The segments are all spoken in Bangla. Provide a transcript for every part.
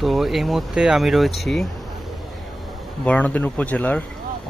তো এই মুহূর্তে আমি রয়েছি বরানদিন উপজেলার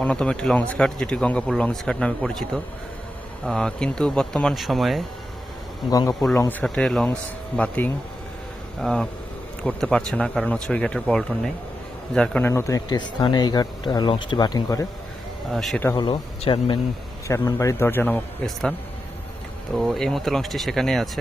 অন্যতম একটি লঞ্চঘাট, যেটি গঙ্গাপুর লঞ্চঘাট নামে পরিচিত। কিন্তু বর্তমান সময়ে গঙ্গাপুর লঞ্চঘাটে লঞ্চ বাতিং করতে পারছে না, কারণ হচ্ছে ওই ঘাটের পল্টন নেই। যার কারণে নতুন একটি স্থানে এই ঘাট লঞ্চটি বাটিং করে। সেটা হলো চেয়ারম্যান চেয়ারম্যান বাড়ির দরজা নামক স্থান। তো এই মুহূর্তে লঞ্চটি সেখানেই আছে।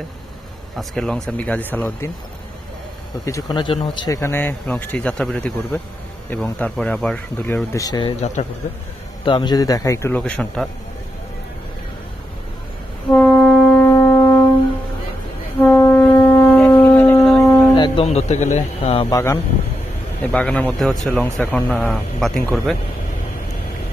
আজকের লঞ্চ আমি গাজী সালাউদ্দিন। তো কিছুক্ষণের জন্য হচ্ছে এখানে লঞ্চটি যাত্রা বিরতি করবে এবং তারপরে আবার দুলিয়ার উদ্দেশ্যে যাত্রা করবে। তো আমি যদি দেখাই একটু লোকেশনটা। একদম ধরতে গেলে বাগান। এই বাগানের মধ্যে হচ্ছে লঞ্চ এখন বাতিং করবে।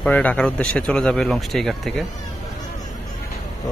এরপরে ঢাকার উদ্দেশ্যে চলে যাবে লং লংস্টে ঘাট থেকে। তো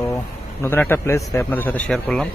নতুন একটা প্লেস তাই আপনাদের সাথে শেয়ার করলাম।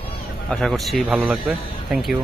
আশা করছি ভালো লাগবে। থ্যাংক ইউ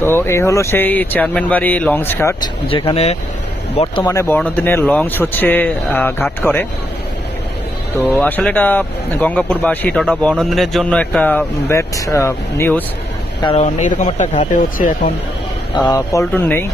তো এই হলো সেই চেয়ারম্যান বাড়ি লঞ্চ ঘাট যেখানে বর্তমানে বর্ণদিনের লঞ্চ হচ্ছে ঘাট করে। তো আসলে এটা গঙ্গাপুরবাসী তথা বর্ণদিনের জন্য একটা ব্যাড নিউজ কারণ এরকম একটা ঘাটে হচ্ছে এখন পল্টন নেই।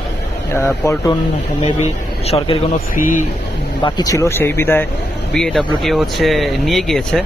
পল্টন মেবি সরকারি কোনো ফি বাকি ছিল, সেই বিদায় বিএডাব্লিউটিও হচ্ছে নিয়ে গিয়েছে।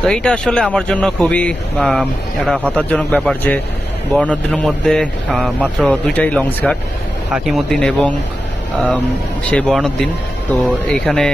তো এইটা আসলে আমার জন্য খুবই একটা হতাশজনক ব্যাপার যে বর্ণদিনের মধ্যে মাত্র দুইটাই লঞ্চ ঘাট হাকিমউদ্দিন এবং সেই বর্ণদ্দিন। তো এইখানে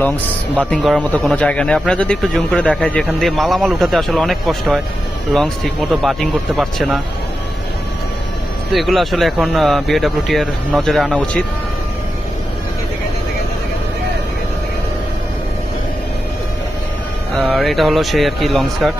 লঞ্চ বাতিং করার মতো কোনো জায়গা নেই। আপনারা যদি একটু জুম করে দেখায় যে এখান দিয়ে মালামাল উঠাতে আসলে অনেক কষ্ট হয়। লঞ্চ ঠিক মতো বাতিং করতে পারছে না। তো এগুলো আসলে এখন বিএডাব্লিউটি এর নজরে আনা উচিত। আর এটা হলো সেই আর কি লঞ্চ কাট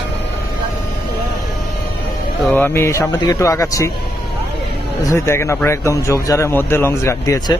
তো আমি সামনের দিকে একটু আগাচ্ছি। দেখেন আপনারা একদম ঝোপঝাড়ের মধ্যে লঞ্চ ঘাট দিয়েছে।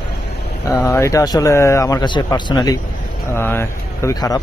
এটা আসলে আমার কাছে পার্সোনালি খুবই খারাপ।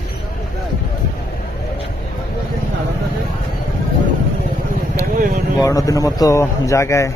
বর্ণদিনের মতো জায়গায়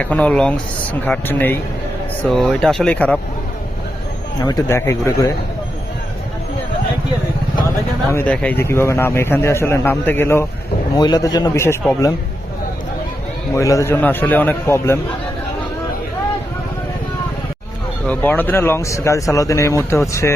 এখনও লঞ্চ ঘাট নেই। সো এটা আসলেই খারাপ। আমি একটু দেখাই ঘুরে ঘুরে। আমি দেখাই যে কীভাবে নাম। এখান দিয়ে আসলে নামতে গেলেও মহিলাদের জন্য বিশেষ প্রবলেম মহিলাদের জন্য আসলে অনেক প্রবলেম তো বর্ণদিনের লঞ্চ গাজী সালাউদ্দিন এই মুহূর্তে হচ্ছে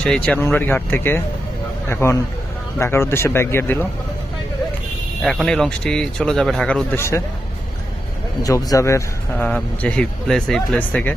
সেই চেয়ারম্যানবাড়ি ঘাট থেকে এখন ঢাকার উদ্দেশ্যে ব্যাক গিয়ার দিল। এখন এই লঞ্চটি চলে যাবে ঢাকার উদ্দেশ্যে। জবজাবের যে প্লেস এই প্লেস থেকে।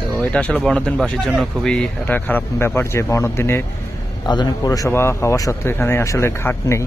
তো এটা আসলে বর্ণদিনবাসীর জন্য খুবই একটা খারাপ ব্যাপার যে বর্ণদিনে আধুনিক পৌরসভা হওয়া সত্ত্বেও এখানে আসলে ঘাট নেই।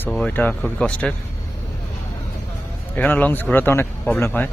সো এটা খুবই কষ্টের। এখানে লঞ্চ ঘোরাতে অনেক প্রবলেম হয়।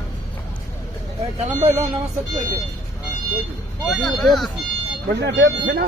কালাম ভাই লোন আমার সাথে হইছে বলনা টেপ আছে না?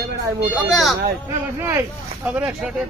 এবার আই মোট নাই নাই আবার 100 টেপ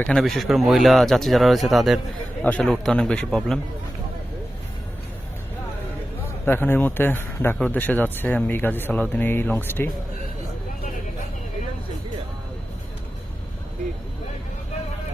এখানে বিশেষ করে মহিলা যাত্রী যারা রয়েছে তাদের আসলে উঠতে অনেক বেশি প্রবলেম তো এখন এর মধ্যে ঢাকার উদ্দেশ্যে যাচ্ছে আমি গাজী সালাউদ্দিন এই লঞ্চটি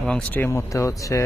লঞ্চটি এই মধ্যে হচ্ছে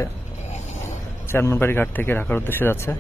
চেয়ারম্যানবাড়ি ঘাট থেকে ঢাকার উদ্দেশ্যে যাচ্ছে।